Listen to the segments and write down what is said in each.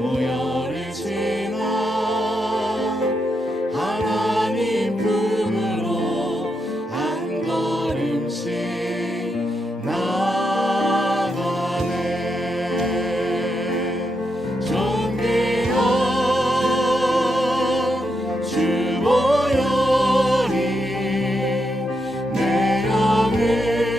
Hallelujah.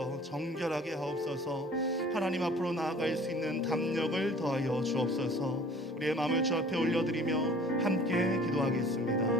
하옵소서. 정결하게 하옵소서. 하나님 앞으로 나아갈 수 있는 담력을 더하여 주옵소서. 우리의 마음을 주 앞에 올려드리며 함께 기도하겠습니다.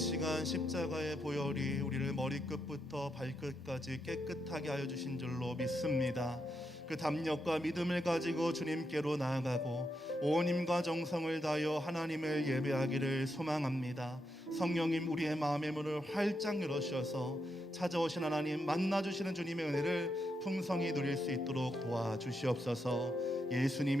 십자가의 보혈이 우리를 머리끝부터 발끝까지 깨끗하게 하여 주신 줄로 믿습니다. 그 담력과 믿음을 가지고 주님께로 나아가고 온 힘과 정성을 다하여 하나님을 예배하기를 소망합니다. 성령님 우리의 마음의 문을 활짝 열어주셔서 찾아오신 하나님 만나 주시는 주님의 은혜를 풍성히 누릴 수 있도록 도와주시옵소서. 예수님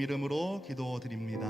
이름으로 기도드립니다.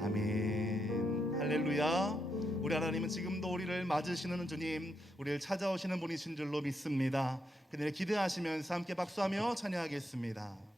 아멘. 할렐루야. 우리 하나님은 지금도 우리를 맞으시는 주님, 우리를 찾아오시는 분이신 줄로 믿습니다. 그들을 기대하시면서 함께 박수하며 찬양하겠습니다.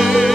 기